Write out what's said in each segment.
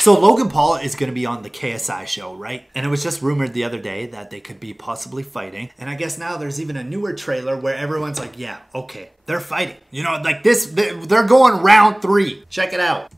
So Logan Paul is going to be on the KSI show, right? And it was just rumored the other day that they could be possibly fighting. And I guess now there's even a newer trailer where everyone's like, yeah, okay, they're fighting. You know, like this, they're going round three. Check it out.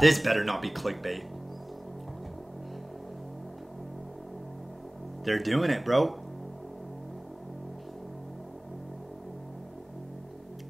This better not be clickbait. They're doing it, bro.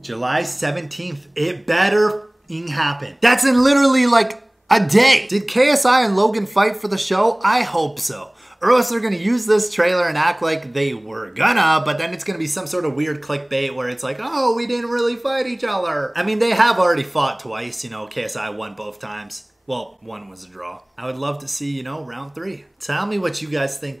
July 17th. It better happen. That's in literally like a day. Did KSI and Logan fight for the show? I hope so. Or else they're gonna use this trailer and act like they were gonna, but then it's gonna be some sort of weird clickbait where it's like, oh, we didn't really fight each other. I mean, they have already fought twice, you know, KSI won both times. Well, one was a draw. I would love to see, you know, round three. Tell me what you guys think,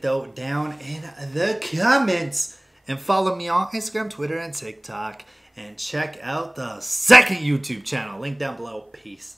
though, down in the comments. And follow me on Instagram, Twitter, and TikTok and check out the second YouTube channel. Link down below. Peace.